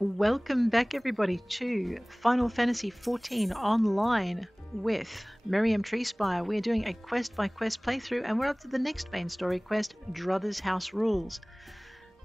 Welcome back, everybody, to Final Fantasy XIV Online with Mirriam Treespire. We're doing a quest by quest playthrough, and we're up to the next main story quest Druther's House Rules.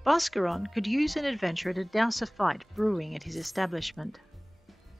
Buscarron could use an adventurer to douse a fight brewing at his establishment.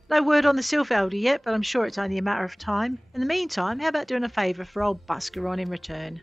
No word on the Sylph Elder yet, but I'm sure it's only a matter of time. In the meantime, how about doing a favour for old Buscarron in return?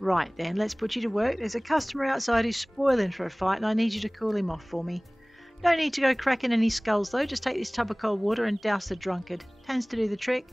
Right then, let's put you to work. There's a customer outside who's spoiling for a fight, and I need you to cool him off for me. No need to go cracking any skulls though, just take this tub of cold water and douse the drunkard. Tends to do the trick.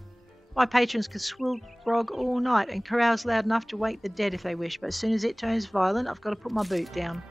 My patrons can swill grog all night and carouse loud enough to wake the dead if they wish, but as soon as it turns violent, I've got to put my boot down.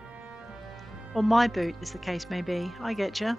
Or my boot, as the case may be. I get you.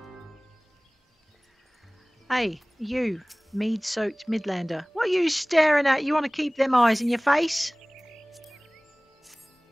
Hey, you, mead soaked Midlander. What are you staring at? You want to keep them eyes in your face?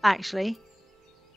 Actually,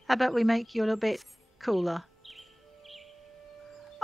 how about we make you a little bit cooler?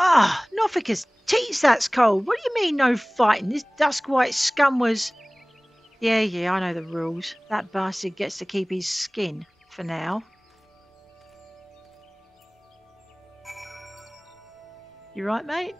Ah, Nophica's, teats that's cold. What do you mean no fighting? This dusk white scum was. Yeah, yeah, I know the rules. That bastard gets to keep his skin for now. You right, mate?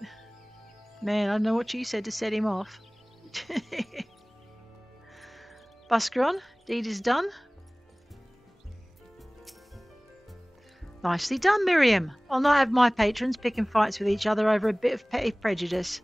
Man, I don't know what you said to set him off. Buscarron, deed is done. Nicely done, Mirriam. I'll not have my patrons picking fights with each other over a bit of petty prejudice.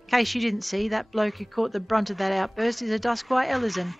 In case you didn't see, that bloke who caught the brunt of that outburst is a Duskwhite Elezen.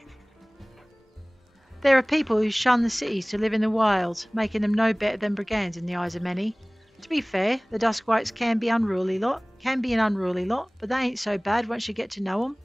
There are people who shun the cities to live in the wilds, making them no better than brigands in the eyes of many. To be fair, the Duskwhites can be unruly lot, can be an unruly lot, but they ain't so bad once you get to know 'em.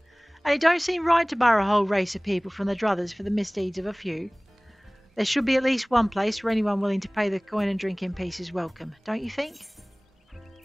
And it don't seem right to bar a whole race of people from the druthers for the misdeeds of a few. There should be at least one place where anyone willing to pay the coin and drink in peace is welcome, don't you think?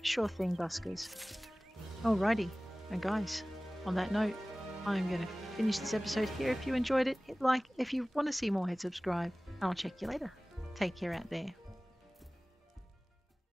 Sure thing, buskers. Alrighty, and guys, on that note, I'm going to finish this episode here. If you enjoyed it, hit like. If you want to see more, hit subscribe. I'll check you later. Take care out there.